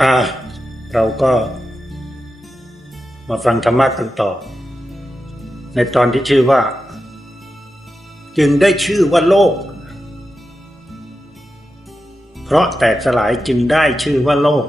อ่า เราก็มาฟังธรรมะกันต่อ ในตอนที่ชื่อว่า จึงได้ชื่อว่าโลก เพราะแตกสลายจึงได้ชื่อว่าโลก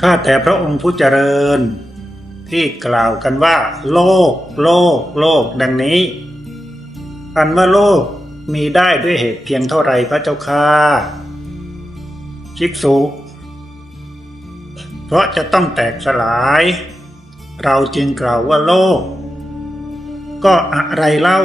ข้าแต่พระองค์ผู้เจริญ ที่กล่าวกันว่า โลก โลก โลก ดังนี้ อันว่าโลกมีได้ด้วยเหตุเพียงเท่าไรพระเจ้าค่า ภิกษุ เพราะจะต้องแตกสลาย เราจึงกล่าวว่าโลก ก็อะไรเล่า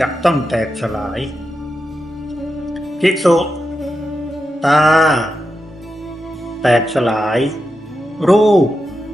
จะต้องแตกสลาย ภิกษุ ตา แตกสลาย รูป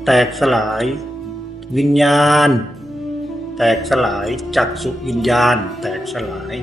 แตกสลาย วิญญาณ แตกสลายจักสุวิญญาณ แตกสลาย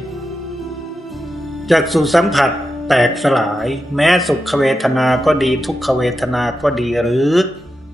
จักสุสัมผัส แตกสลาย แม้สุขเวทนาก็ดีทุกขเวทนาก็ดีหรือ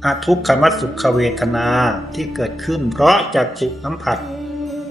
อทุกขมสุขเวทนาที่เกิดขึ้น เพราะจักสุสัมผัส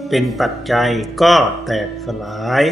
เป็นปัจจัยก็แตกสลาย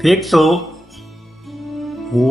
ภิกษุ หู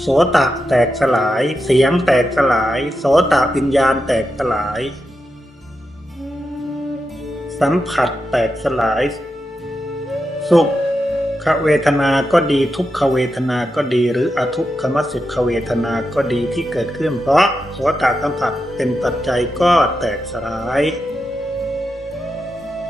โสตะแตกสลาย เสียงแตกสลาย โสตะวิญญาณแตกสลาย สัมผัสแตกสลาย สุขเวทนาก็ดีทุกขเวทนาก็ดี หรืออทุกขมสุขเวทนาก็ดีที่เกิดขึ้น เพราะโสตสัมผัสเป็นปัจจัยก็แตกสลาย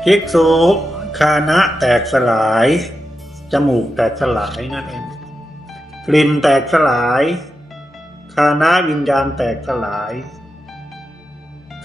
ภิกษุคานะแตกสลาย จมูกแตกสลายนั่นเองกลิ่นแตกสลาย คานาวิญญาณแตกสลาย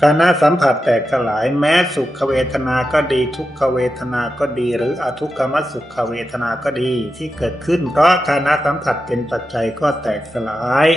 คานาสัมผัสแตกสลายแม้สุขเวทนาก็ดีทุกขเวทนาก็ดี หรืออทุกขมสุขเวทนาก็ดี ที่เกิดขึ้นเพราะคานาสัมผัสเป็นปัจจัยก็แตกสลาย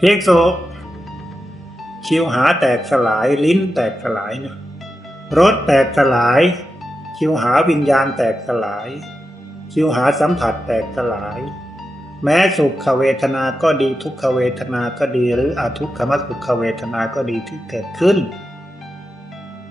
ภิกษุชิวหาแตกสลายลิ้นแตกสลายเนี่ยรสแตกสลายชิวหาวิญญาณแตกสลายชิวหาสัมผัสแตกสลาย แม้สุขเวทนาก็ดีทุกขเวทนาก็ดีหรืออาทุกขมสุขเวทนาก็ดีที่เกิดขึ้น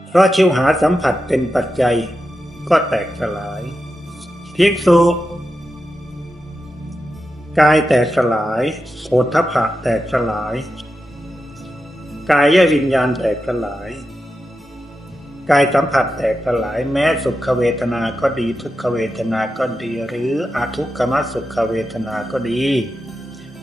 เพราะชิวหาสัมผัสเป็นปัจจัยก็แตกสลายภิกษุกายแตกสลายโผฏฐพะแตกสลาย กายวิญญาณแตกสลาย กายสัมผัสแตกสลายแม้สุขเวทนาก็ดีทุกขเวทนาก็ดี หรืออาทุกขมสุขเวทนาก็ดี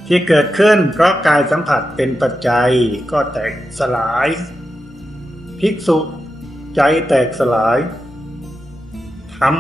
ที่เกิดขึ้นเพราะกายสัมผัสเป็นปัจจัยก็แตกสลาย ภิกษุใจแตกสลายธรรม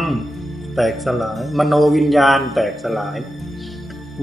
แตกสลาย มโนวิญญาณแตกสลาย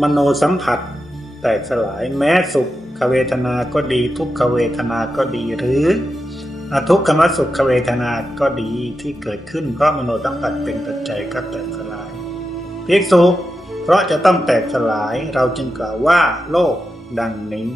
มโนสัมผัสแตกสลายแม้สุขเวทนาก็ดีทุกขเวทนาก็ดีหรือ อทุกขมสุขเวทนาก็ดีที่เกิดขึ้นเพราะมโนสัมผัสเป็นปัจจัยก็แตกสลายภิกษุเพราะจะต้องแตกสลายเราจึงกล่าวว่าโลกดังนี้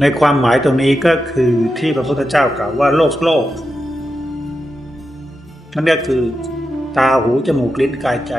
ในความหมายตรงนี้ก็คือที่พระพุทธเจ้ากล่าวว่าโลกโลกนั่นก็คือตาหูจมูกลิ้นกายใจ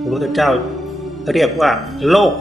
พระพุทธเจ้าเรียกว่าโลก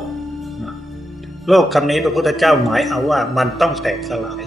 โลกคำนี้พระพุทธเจ้าหมายเอาว่ามันต้องแตกสลาย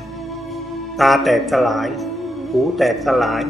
ตาแตกสลาย หูแตกสลาย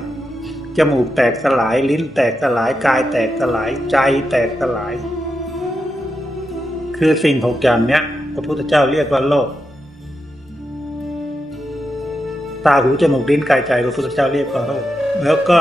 จมูกแตกสลาย ลิ้นแตกสลาย กายแตกสลาย ใจแตกสลาย คือสิ่งหกอย่างเนี้ย พระพุทธเจ้าเรียกว่าโลก ตาหูจมูกลิ้นกายใจพระพุทธเจ้าเรียกว่าโลก แล้วก็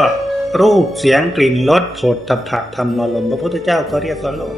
รูปเสียงกลิ่นรสโผฏฐัพพะธรรมารมพระพุทธเจ้าก็เรียกว่าโลก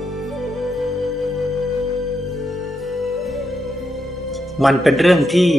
มันเป็นเรื่องที่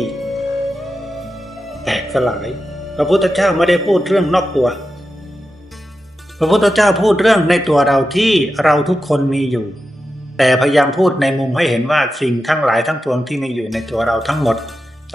สลาย พระพุทธเจ้าไม่ได้พูดเรื่องนอกตัว พระพุทธเจ้าพูดเรื่องในตัวเราที่เราทุกคนมีอยู่ แต่พยายามพูดในมุมให้เห็นว่าสิ่งทั้งหลายทั้งปวงที่มีอยู่ในตัวเราทั้งหมด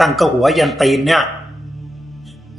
ตั้งก็หัวยันตีนเนี่ย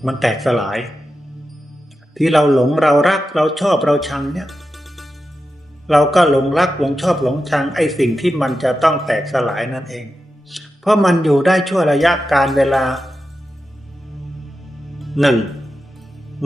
มันแตกสลาย ที่เราหลงเรารักเราชอบเราชังเนี่ยเราก็หลงรักหลงชอบหลงชังไอ้สิ่งที่มันจะต้องแตกสลายนั่นเอง เพราะมันอยู่ได้ชั่วระยะการเวลา หนึ่ง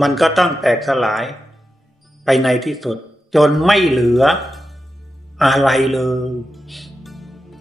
มันก็ต้องแตกสลายไปในที่สุด จนไม่เหลืออะไรเลย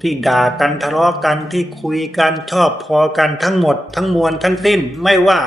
ที่ด่ากันทะเลาะกันที่คุยกันชอบพอกันทั้งหมด ทั้งมวลทั้งสิ้นไม่ว่า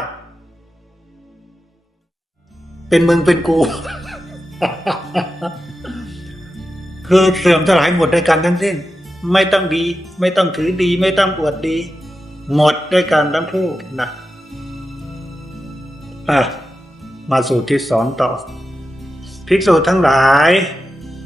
เป็นมึงเป็นกู คือเสื่อมสลายหมดด้วยกันทั้งสิ้น ไม่ต้องดี ไม่ต้องถือดี ไม่ต้องอวดดี หมดด้วยกันทั้งคู่นะ อะมาสู่ที่สองต่อ ภิกษุทั้งหลาย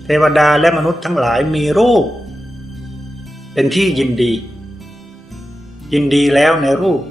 เทวดาและมนุษย์ทั้งหลายมีรูป เป็นที่ยินดี ยินดีแล้วในรูป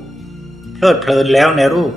เพลิดเพลินแล้วในรูป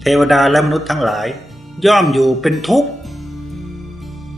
เทวดาและมนุษย์ทั้งหลาย ย่อมอยู่เป็นทุกข์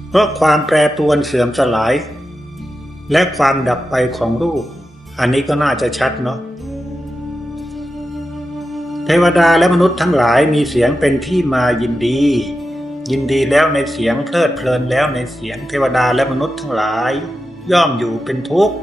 เพราะความแปรปรวนเสื่อมสลาย และความดับไปของรูป อันนี้ก็น่าจะชัดเนาะ ทวดาและมนุษย์ทั้งหลายมีเสียงเป็นที่มายินดี ยินดีแล้วในเสียงเพลิดเพลินแล้วในเสียงเทวดาและมนุษย์ทั้งหลาย ย่อมอยู่เป็นทุกข์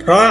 เพราะ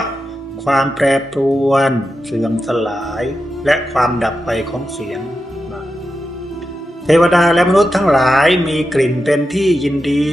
ความแปรปรวน เสื่อมสลาย และความดับไปของเสียง เทวดาและมนุษย์ทั้งหลายมีกลิ่นเป็นที่ยินดี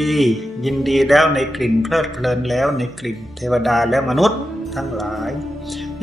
ยินดีแล้วในกลิ่นเพลิดเพลินแล้วในกลิ่น เทวดาและมนุษย์ทั้งหลาย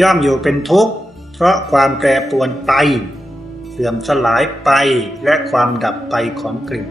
ย่อมอยู่เป็นทุกข์ เพราะความแปรปรวนไป เสื่อมสลายไปและความดับไปของกลิ่น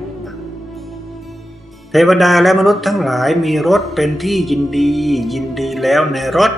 เทวดาและมนุษย์ทั้งหลายมีรสเป็นที่ยินดี ยินดีแล้วในรส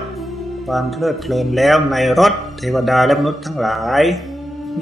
ความเพลิดเพลินแล้วในรสเทวดาและมนุษย์ทั้งหลาย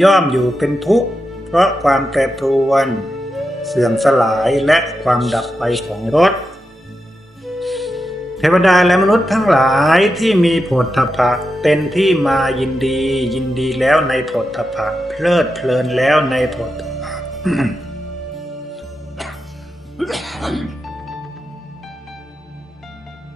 ย่อมอยู่เป็นทุกข์ เพราะความแปรปรวน เสื่อมสลายและความดับไปของรส ทวดาและมนุษย์ทั้งหลายที่มีโผฏฐัพพะเป็นที่มายินดี ยินดีแล้วในโผฏฐัพพะเพลิดเพลินแล้วในโผฏฐัพพะ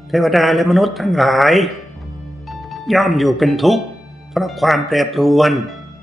เทวดาและมนุษย์ทั้งหลาย ย่อมอยู่เป็นทุกข์เพราะความแปรปรวน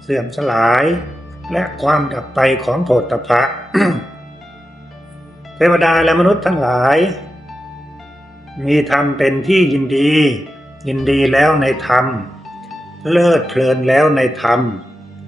เสื่อมสลาย และความดับไปของโผฏฐัพพะเทวดาและมนุษย์ทั้งหลาย มีธรรมเป็นที่ยินดี ยินดีแล้วในธรรม เลิดเพลินแล้วในธรรม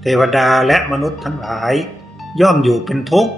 เทวดาและมนุษย์ทั้งหลาย ย่อมอยู่เป็นทุกข์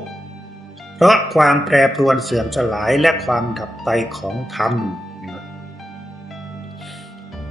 เพราะความแปรปรวนเสื่อมสลายและความดับไปของธรรม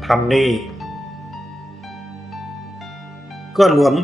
ธรรมนี่ก็รวม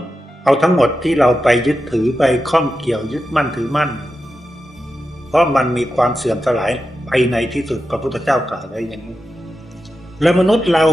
เอาทั้งหมดที่เราไปยึดถือไปข้องเกี่ยวยึดมั่นถือมั่น เพราะมันมีความเสื่อมสลาย ไปในที่สุดพระพุทธเจ้ากล่าวไว้อย่างนี้แล้วมนุษย์เรา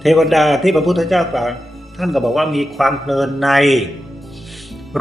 เทวดาที่พระพุทธเจ้ากล่าวท่านก็บอกว่ามีความเพลินใน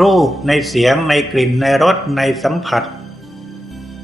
รูปในเสียงในกลิ่นในรสในสัมผัส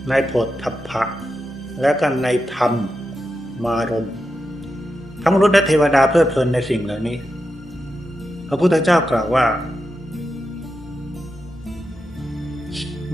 ในโผฏฐัพพะและก็ในธรรมมารมณ์ทั้งมนุษย์และเทวดาเพลิดเพลินในสิ่งเหล่านี้ พระพุทธเจ้ากล่าวว่า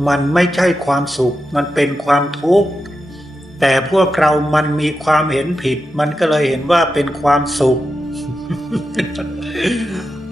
มันไม่ใช่ความสุข มันเป็นความทุกข์ แต่พวกเรามันมีความเห็นผิด มันก็เลยเห็นว่าเป็นความสุข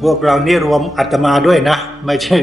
พวกเรานี่รวมอาตมาด้วยนะ ไม่ใช่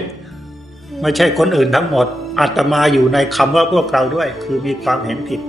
ไม่ใช่คนอื่นทั้งหมดอาตมาอยู่ในคำว่าพวกเราด้วย คือมีความเห็นผิด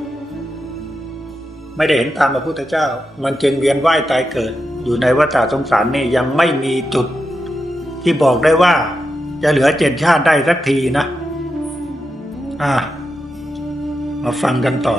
ไม่ได้เห็นตามพระพุทธเจ้า มันจึงเวียนว่ายตายเกิด อยู่ในวัฏสงสารนี่ยังไม่มีจุด ที่บอกได้ว่า จะเหลือเจ็ดชาติได้สักทีนะ อ่ามาฟังกันต่อ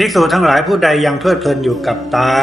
ภิกษุทั้งหลายผู้ใดยังเพลิดเพลินอยู่กับตา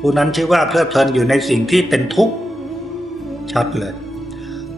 ผู้นั้นชื่อว่าเพลิดเพลินอยู่ในสิ่งที่เป็นทุกข์ชัดเลย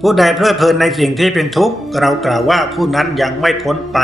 ผู้ใดเพลิดเพลินในสิ่งที่เป็นทุกข์เรากล่าวว่าผู้นั้นยังไม่พ้นไป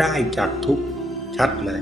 ได้จากทุกข์ชัดเลย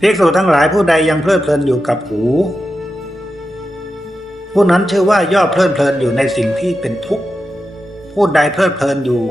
ภิกษุทั้งหลายผู้ใดยังเพลิดเพลินอยู่กับหู ผู้นั้นชื่อว่าย่อเพลิดเพลินอยู่ในสิ่งที่เป็นทุกข์ผู้ใดเพลิดเพลินอยู่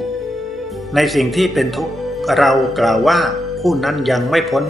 ในสิ่งที่เป็นทุกข์เรากล่าวว่า ผู้นั้นยังไม่พ้น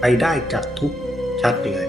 ไปได้จากทุกชัดเลย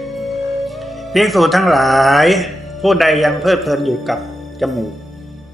ภิกษุทั้งหลาย ผู้ใดยังเพลิดเพลินอยู่กับจมูก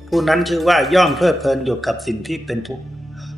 ผู้นั้นชื่อว่าย่อมเพลิดเพลินอยู่กับสิ่งที่เป็นทุกข์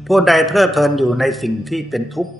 ผู้ใดเพลิดเพลินอยู่ในสิ่งที่เป็นทุกข์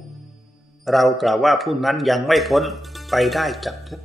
เรากล่าวว่าผู้นั้นยังไม่พ้นไปได้จากทุกข์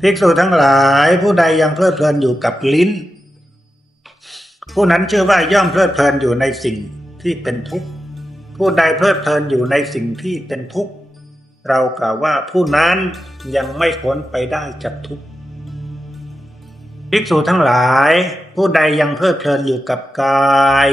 ภิกษุทั้งหลาย ผู้ใดยังเพลิดเพลินอยู่กับลิ้น ผู้นั้นชื่อว่าย่อมเพลิดเพลินอยู่ในสิ่งที่เป็นทุกข์ ผู้ใดเพลิดเพลินอยู่ในสิ่งที่เป็นทุกข์ เรากล่าวว่าผู้นั้นยังไม่พ้นไปได้จากทุกข์ภิกษุทั้งหลาย ผู้ใดยังเพลิดเพลินอยู่กับกาย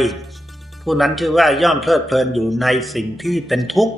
ผู้นั้นชื่อว่าย่อมเพลิดเพลินอยู่ในสิ่งที่เป็นทุกข์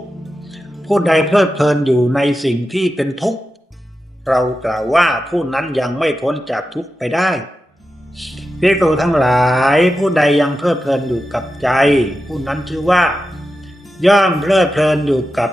ผู้ใดเพลิดเพลินอยู่ในสิ่งที่เป็นทุกข์ เรากล่าวว่าผู้นั้นยังไม่พ้นจากทุกข์ไปได้ภิกษุทั้งหลาย ผู้ใดยังเพลิดเพลินอยู่กับใจ ผู้นั้นชื่อว่า ย่อมเพลิดเพลินอยู่กับ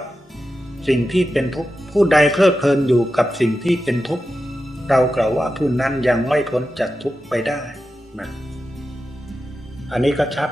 สิ่งที่เป็นทุกข์ผู้ใดเพลิดเพลินอยู่กับสิ่งที่เป็นทุกข์เรากล่าวว่าผู้นั้นยังไม่พ้นจากทุกข์ไปได้นะอันนี้ก็ชัด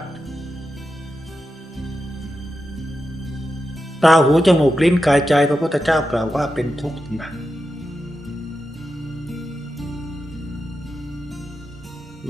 ตาหูจมูกลิ้นกายใจพระพุทธเจ้ากล่าวว่าเป็นทุกข์นะ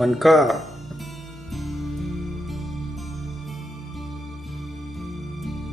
มันก็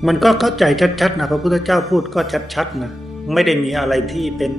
มันก็เข้าใจชัดๆนะพระพุทธเจ้าพูดก็ชัดๆนะไม่ได้มีอะไรที่เป็น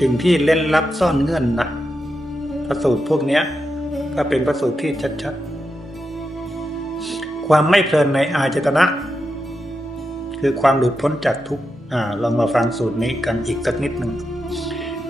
สิ่งที่เล่นลับซ่อนเงื่อนนะพระสูตรพวกเนี้ย ก็เป็นพระสูตรที่ชัดๆ ความไม่เพลินในอาจตนะ คือความหลุดพ้นจากทุกข์อ่าลองมาฟังสูตรนี้กันอีกสักนิดหนึ่ง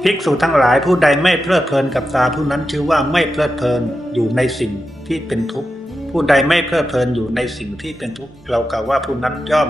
ภิกษุทั้งหลายผู้ใดไม่เพลิดเพลินกับตาผู้นั้นชื่อว่าไม่เพลิดเพลินอยู่ในสิ่งที่เป็นทุกข์ ผู้ใดไม่เพลิดเพลินอยู่ในสิ่งที่เป็นทุกข์เรากล่าวว่าผู้นั้นย่อม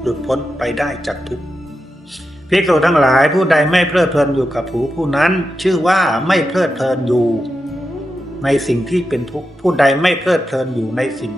หลุดพ้นไปได้จากทุกข์ภิกษุทั้งหลายผู้ใดไม่เพลิดเพลินอยู่กับหูผู้นั้น ชื่อว่าไม่เพลิดเพลินอยู่ ในสิ่งที่เป็นทุกข์ผู้ใดไม่เพลิดเพลินอยู่ในสิ่ง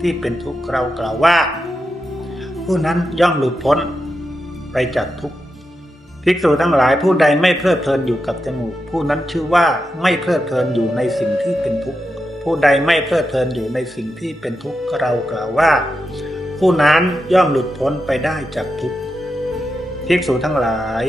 ที่เป็นทุกข์เรากล่าวว่า ผู้นั้นย่อมหลุดพ้นไปจากทุกข์ภิกษุทั้งหลายผู้ใดไม่เพลิดเพลินอยู่กับจมูก ผู้นั้นชื่อว่าไม่เพลิดเพลินอยู่ในสิ่งที่เป็นทุกข์ ผู้ใดไม่เพลิดเพลินอยู่ในสิ่งที่เป็นทุกข์เรากล่าวว่า ผู้นั้นย่อมหลุดพ้นไปได้จากทุกข์ภิกษุทั้งหลาย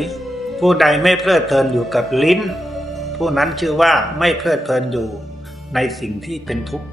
ผู้ใดไม่เพลิดเพลินอยู่กับลิ้น ผู้นั้นชื่อว่าไม่เพลิดเพลินอยู่ในสิ่งที่เป็นทุกข์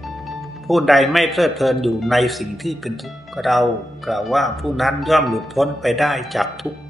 ผู้ใดไม่เพลิดเพลินอยู่ในสิ่งที่เป็นทุกข์เรากล่าวว่าผู้นั้นย่อมหลุดพ้นไปได้จากทุกข์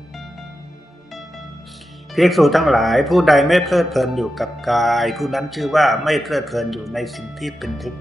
ภิกษุทั้งหลายผู้ใดไม่เพลิดเพลินอยู่กับกาย ผู้นั้นชื่อว่าไม่เพลิดเพลินอยู่ในสิ่งที่เป็นทุกข์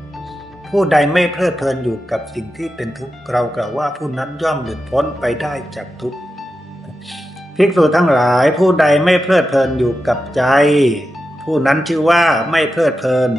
ผู้ใดไม่เพลิดเพลินอยู่กับสิ่งที่เป็นทุกข์เรากล่าวว่าผู้นั้นย่อมหลุดพ้นไปได้จากทุกข์ภิกษุทั้งหลายผู้ใดไม่เพลิดเพลินอยู่กับใจ ผู้นั้นชื่อว่าไม่เพลิดเพลิน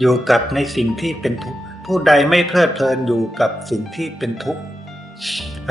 อยู่กับในสิ่งที่เป็นทุกข์ผู้ใดไม่เพลิดเพลินอยู่กับสิ่งที่เป็นทุกข์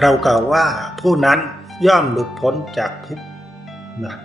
เรากล่าวว่าผู้นั้นย่อมหลุดพ้นจากทุกข์ นะ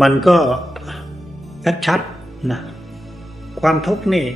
มันก็ชัดๆนะความทุกข์นี่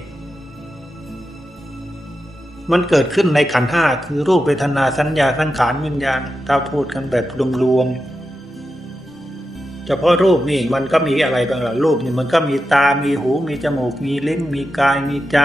มันเกิดขึ้นในขันธ์ห้าคือรูปเวทนาสัญญาสังขารวิญญาณถ้าพูดกันแบบรวมๆเฉพาะรูปนี่มันก็มีอะไรบ้างล่ะรูปนี่มันก็มีตา มีหู มีจมูก มีลิ้น มีกาย มีใจ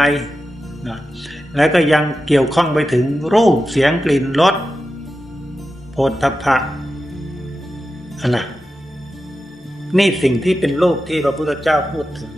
นะ แล้วก็ยังเกี่ยวข้องไปถึงรูปเสียงกลิ่นรสโผฏฐัพะอันนะนี่สิ่งที่เป็นรูปที่พระพุทธเจ้าพูดถึง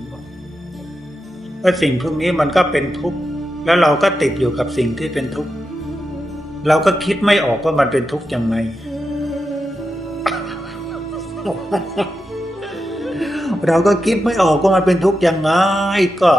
ว่าสิ่งพวกนี้มันก็เป็นทุกข์แล้วเราก็ติดอยู่กับสิ่งที่เป็นทุกข์เราก็คิดไม่ออกว่ามันเป็นทุกข์ยังไงเราก็คิดไม่ออกว่ามันเป็นทุกข์ยังไงก็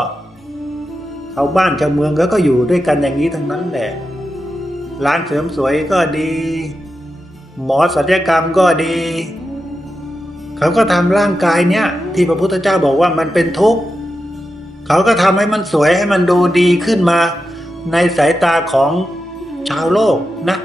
าวบ้านชาวเมืองก็ก็อยู่ด้วยกันอย่างนี้ทั้งนั้นแหละ ร้านเสริมสวยก็ดี หมอศัลยกรรมก็ดี เขาก็ทำร่างกายเนี้ยที่พระพุทธเจ้าบอกว่ามันเป็นทุกข์เขาก็ทำให้มันสวยให้มันดูดีขึ้นมาในสายตาของชาวโลกนะ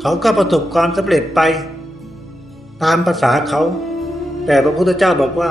เขาก็ประสบความสำเร็จไป ตามภาษาเขา แต่พระพุทธเจ้าบอกว่า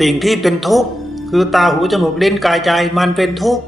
สิ่งที่เป็นทุกข์ คือตาหูจมูกลิ้นกายใจมันเป็นทุกข์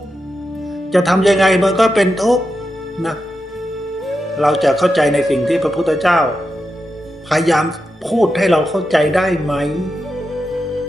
จะทำยังไงมันก็เป็นทุกข์นะเราจะเข้าใจในสิ่งที่พระพุทธเจ้า พยายามพูดให้เราเข้าใจได้ไหม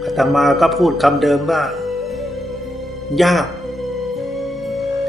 อาตมาก็พูดคำเดิมว่า ยาก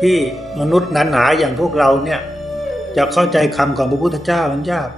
ที่มนุษย์หนาๆอย่างพวกเราเนี่ย จะเข้าใจคำของพระพุทธเจ้ามันยาก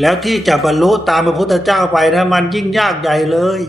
แล้วที่จะบรรลุตามพระพุทธเจ้าไปนะมันยิ่งยากใหญ่เลย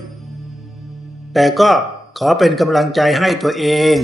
แต่ก็ ขอเป็นกำลังใจให้ตัวเอง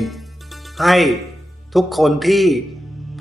ให้ทุกคนที่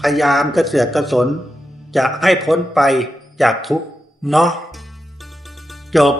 พยายามกระเสือกกระสน จะให้พ้นไปจากทุกเนาะจบ